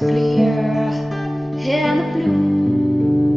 clear and the blue.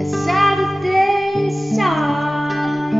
A Saturday sun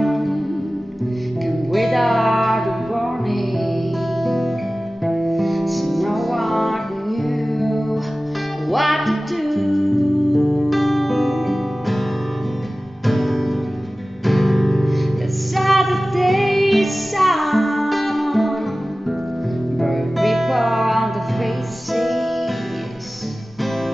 came without a warning, so no one knew what to do. Saturday sun.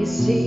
On the places.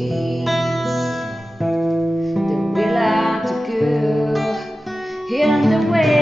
in the way,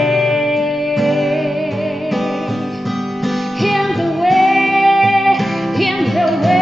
in the way, in the way.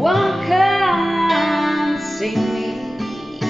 Won't come see me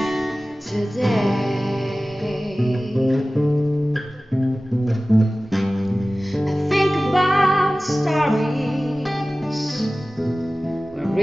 today.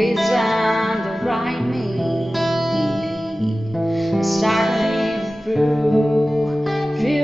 Reason right me. Starting through the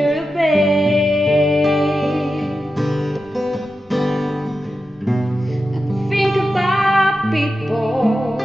and think about people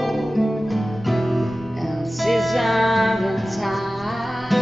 and season and time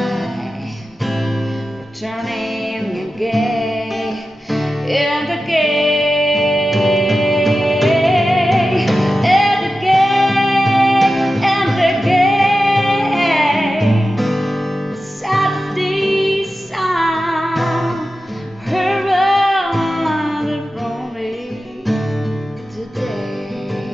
returning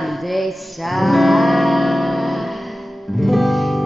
Saturday side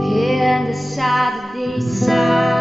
here in the Saturday side